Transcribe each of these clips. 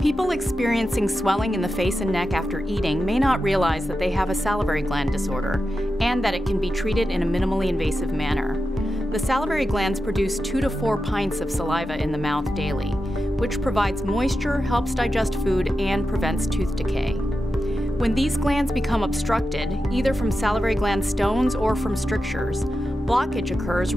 People experiencing swelling in the face and neck after eating may not realize that they have a salivary gland disorder and that it can be treated in a minimally invasive manner. The salivary glands produce two to four pints of saliva in the mouth daily, which provides moisture, helps digest food, and prevents tooth decay. When these glands become obstructed, either from salivary gland stones or from strictures, blockage occurs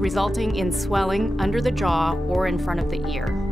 resulting in swelling under the jaw or in front of the ear.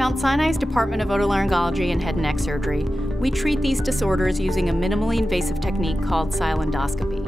Mount Sinai's Department of Otolaryngology and Head and Neck Surgery, we treat these disorders using a minimally invasive technique called sialendoscopy.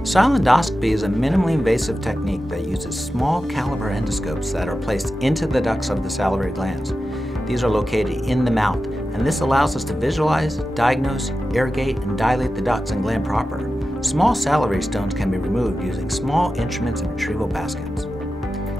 Sialendoscopy is a minimally invasive technique that uses small caliber endoscopes that are placed into the ducts of the salivary glands. These are located in the mouth, and this allows us to visualize, diagnose, irrigate, and dilate the ducts and gland proper. Small salivary stones can be removed using small instruments and retrieval baskets.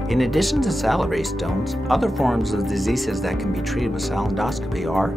In addition to salivary stones, other forms of diseases that can be treated with sialendoscopy are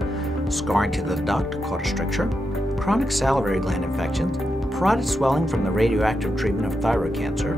scarring to the duct stricture, chronic salivary gland infections, parotid swelling from the radioactive treatment of thyroid cancer,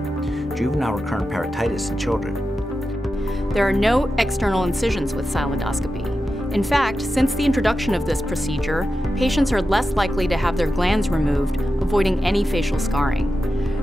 juvenile recurrent parotitis in children. There are no external incisions with sialendoscopy. In fact, since the introduction of this procedure, patients are less likely to have their glands removed, avoiding any facial scarring.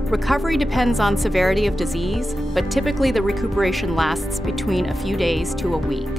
Recovery depends on severity of disease, but typically the recuperation lasts between a few days to a week.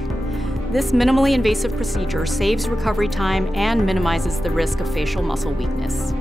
This minimally invasive procedure saves recovery time and minimizes the risk of facial muscle weakness.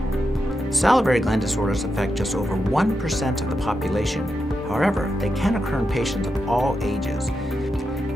Salivary gland disorders affect just over 1% of the population. However, they can occur in patients of all ages.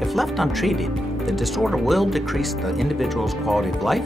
If left untreated, the disorder will decrease the individual's quality of life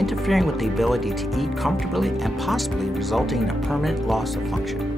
interfering with the ability to eat comfortably and possibly resulting in a permanent loss of function.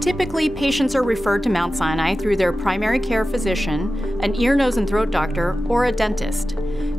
Typically, patients are referred to Mount Sinai through their primary care physician, an ear, nose, and throat doctor, or a dentist.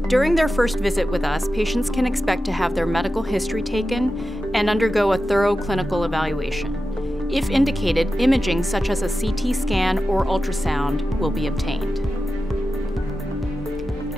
During their first visit with us, patients can expect to have their medical history taken and undergo a thorough clinical evaluation. If indicated, imaging such as a CT scan or ultrasound will be obtained.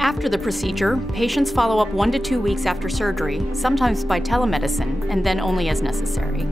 After the procedure, patients follow up one to two weeks after surgery, sometimes by telemedicine, and then only as necessary.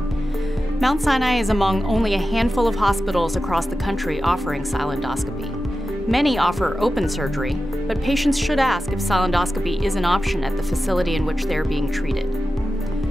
Mount Sinai is among only a handful of hospitals across the country offering sialendoscopy. Many offer open surgery, but patients should ask if sialendoscopy is an option at the facility in which they're being treated.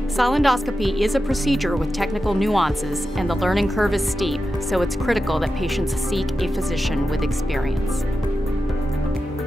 Sialendoscopy is a procedure with technical nuances, and the learning curve is steep, so it's critical that patients seek a physician with experience.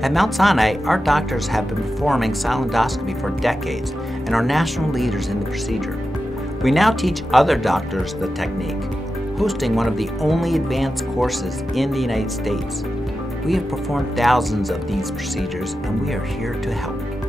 At Mount Sinai, our doctors have been performing sialendoscopy for decades and are national leaders in the procedure. We now teach other doctors the technique, hosting one of the only advanced courses in the United States. We have performed thousands of these procedures and we are here to help.